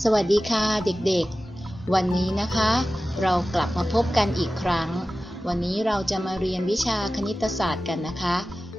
สวัสดีค่ะเด็กๆ วันนี้นะคะ เรากลับมาพบกันอีกครั้ง วันนี้เราจะมาเรียนวิชาคณิตศาสตร์กันนะคะ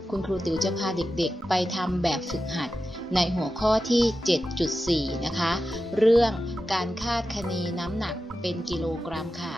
คุณครูติ๋วจะพาเด็กๆ ไปทำแบบฝึกหัด ในหัวข้อที่ 7.4 นะคะ เรื่องการคาดคะเนน้ำหนักเป็นกิโลกรัมค่ะ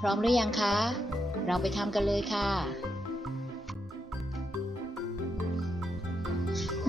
พร้อมหรือยังคะ เราไปทำกันเลยค่ะ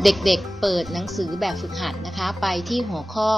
เด็กๆ เปิดหนังสือแบบฝึกหัดนะคะ ไปที่หัวข้อ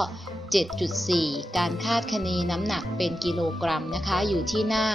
7.4 การคาดคะเนน้ำหนักเป็นกิโลกรัมนะคะ อยู่ที่หน้า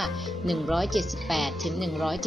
178 ถึง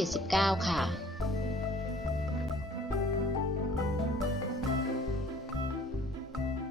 179 ค่ะ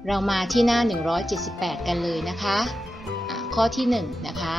เรามาที่หน้า 178 กันเลยนะคะะข้อที่ 1 นะคะ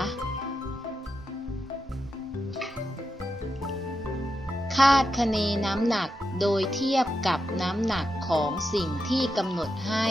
คาดคะเนน้ำหนัก โดยเทียบกับน้ำหนักของสิ่งที่กำหนดให้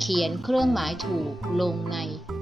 เขียนเครื่องหมายถูกลงใน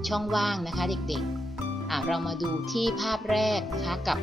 ช่องว่างนะคะเด็กๆอะเรามาดูที่ภาพแรกนะคะกับ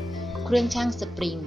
เครื่องช่างสปริง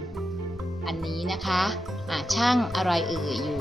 อันนี้นะคะะช่างอะไรเอ่ยอยู่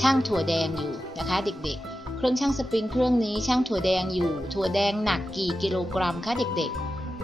ช่างถั่วแดงอยู่นะคะเด็กๆเครื่องช่างสปริงเครื่องนี้ช่างถั่วแดงอยู่ ถั่วแดงหนักกี่กิโลกรัมคะเด็ก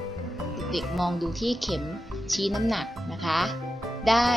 ๆ เด็กๆ มองดูที่เข็มชี้น้ำหนักนะคะ ได้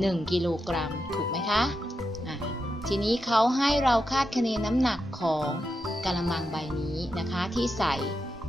1 กิโลกรัม ถูกไหมคะะทีนี้เขาให้เราคาดคะเนน้ำหนักของกะละมังใบนี้นะคะ ที่ใส่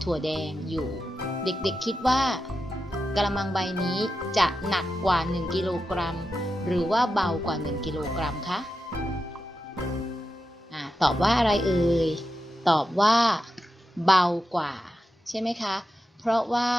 ถั่วแดงอยู่ เด็กๆคิดว่ากะละมังใบนี้จะหนักกว่า 1 กิโลกรัม หรือว่าเบากว่า 1 กิโลกรัมคะอะตอบว่าอะไรเอ่ย ตอบว่าเบากว่า ใช่ไหมคะ เพราะว่า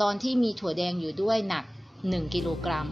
ตอนที่มีถั่วแดงอยู่ด้วยหนัก 1 กิโลกรัม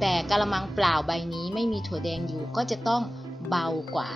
แต่กะละมังเปล่าใบนี้ไม่มีถั่วแดงอยู่ก็จะต้องเบากว่า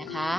นะคะ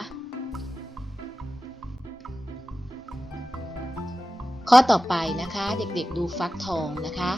ข้อต่อไปนะคะเด็กๆดูฟักทองนะคะ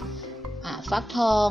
ะฟักทอง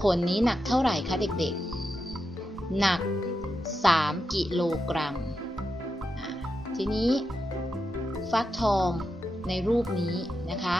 ผลนี้หนักเท่าไหร่คะเด็กๆ หนัก 3 กิโลกรัม ทีนี้ฟักทองในรูปนี้นะคะ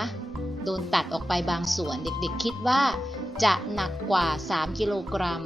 โดนตัดออกไปบางส่วนเด็กๆคิดว่า จะหนักกว่า 3 กิโลกรัม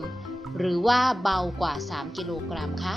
หรือว่าเบากว่า 3 กิโลกรัมคะ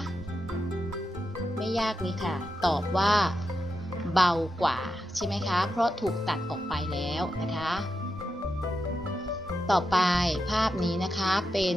ไม่ยากเลยค่ะ ตอบว่า เบากว่าใช่ไหมคะ เพราะถูกตัดออกไปแล้วนะคะ ต่อไปภาพนี้นะคะเป็น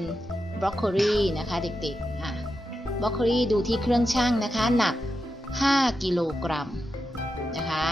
บรอกโคลีนะคะเด็กๆอะบรอกโคลีดูที่เครื่องช่างนะคะ หนัก 5 กิโลกรัมนะคะ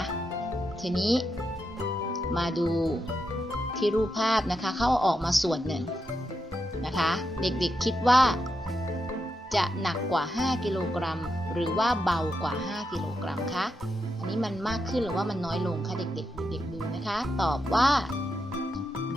ทีนี้มาดู ที่รูปภาพนะคะ เขาเอาออกมาส่วนหนึ่งนะคะ เด็กๆคิดว่า จะหนักกว่า 5 กิโลกรัม หรือว่าเบากว่า 5 กิโลกรัมคะอันนี้มันมากขึ้นหรือว่ามันน้อยลงคะเด็กๆเด็กๆดูนะคะ ตอบว่า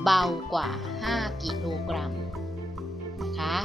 เบากว่า 5 กิโลกรัมนะคะ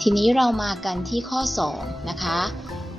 ทีนี้เรามากันที่ข้อ 2 นะคะ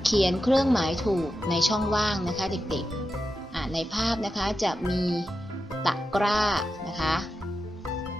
เขียนเครื่องหมายถูกในช่องว่างนะคะเด็กๆในภาพนะคะจะมีตะกร้านะคะ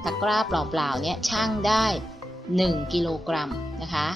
ตะกร้าเปล่าๆเนี่ยช่างได้ 1 กิโลกรัมนะคะ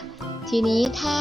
ทีนี้ถ้า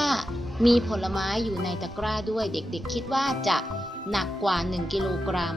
มีผลไม้อยู่ในตะกร้าด้วยเด็กๆ คิดว่าจะหนักกว่า 1 กิโลกรัม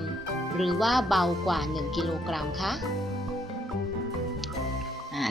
หรือว่าเบากว่า 1 กิโลกรัมคะ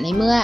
ในเมื่อ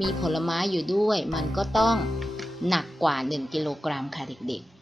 มีผลไม้อยู่ด้วยมันก็ต้อง หนักกว่า 1 กิโลกรัมค่ะเด็กๆ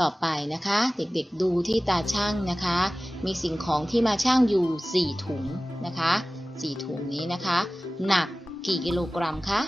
ต่อไปนะคะ เด็กๆดูที่ตาช่างนะคะ มีสิ่งของที่มาช่างอยู่ 4 ถุงนะคะ 4 ถุงนี้นะคะ หนักกี่กิโลกรัมคะ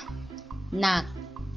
หนัก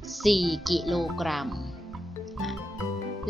4 กิโลกรัม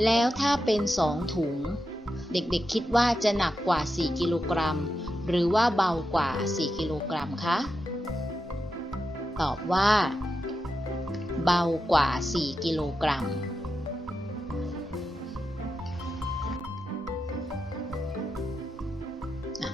แล้วถ้าเป็น 2 ถุง เด็กๆคิดว่าจะหนักกว่า 4 กิโลกรัม หรือว่าเบากว่า 4 กิโลกรัมคะ ตอบว่า เบากว่า 4 กิโลกรัม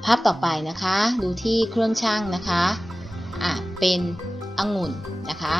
ภาพต่อไปนะคะ ดูที่เครื่องช่างนะคะอะเป็นองุ่นนะคะ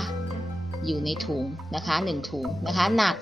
อยู่ในถุงนะคะ1ถุงนะคะ หนัก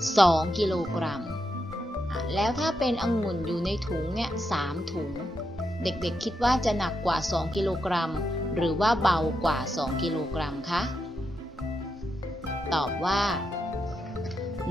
2 กิโลกรัม แล้วถ้าเป็นองุ่นอยู่ในถุงเนี่ย3ถุง เด็กๆคิดว่าจะหนักกว่า 2 กิโลกรัม หรือว่าเบากว่า 2 กิโลกรัมคะ ตอบว่า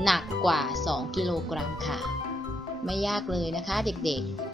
หนักกว่า 2 กิโลกรัมค่ะ ไม่ยากเลยนะคะเด็กๆ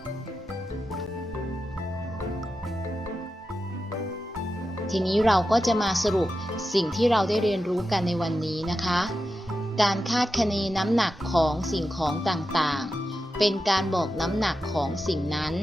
ทีนี้เราก็จะมาสรุปสิ่งที่เราได้เรียนรู้กันในวันนี้นะคะ การคาดคะเนน้ำหนักของสิ่งของต่างๆ เป็นการบอกน้ำหนักของสิ่งนั้น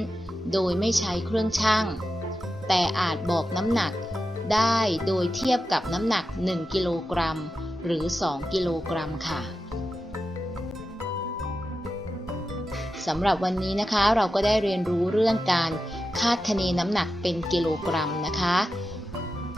โดยไม่ใช้เครื่องชั่ง แต่อาจบอกน้ำหนักได้โดยเทียบกับน้ำหนัก 1 กิโลกรัม หรือ 2 กิโลกรัมค่ะสำหรับวันนี้นะคะเราก็ได้เรียนรู้เรื่องการคาดคะเนน้ำหนักเป็นกิโลกรัมนะคะ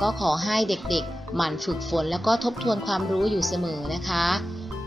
ก็ขอให้เด็กๆ หมั่นฝึกฝนแล้วก็ทบทวนความรู้อยู่เสมอนะคะ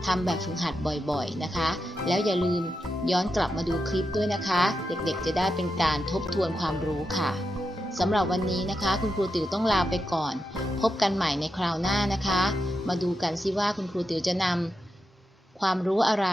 ทำแบบฝึกหัดบ่อยๆนะคะ แล้วอย่าลืมย้อนกลับมาดูคลิปด้วยนะคะ เด็กๆ จะได้เป็นการทบทวนความรู้ค่ะ สำหรับวันนี้นะคะ คุณครูติ๋วต้องลาไปก่อน พบกันใหม่ในคราวหน้านะคะ มาดูกันซิว่าคุณครูติ๋วจะนำความรู้อะไร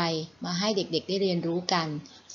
มาให้เด็กๆได้เรียนรู้กัน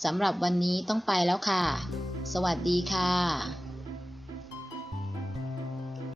สำหรับวันนี้ต้องไปแล้วค่ะ สวัสดีค่ะ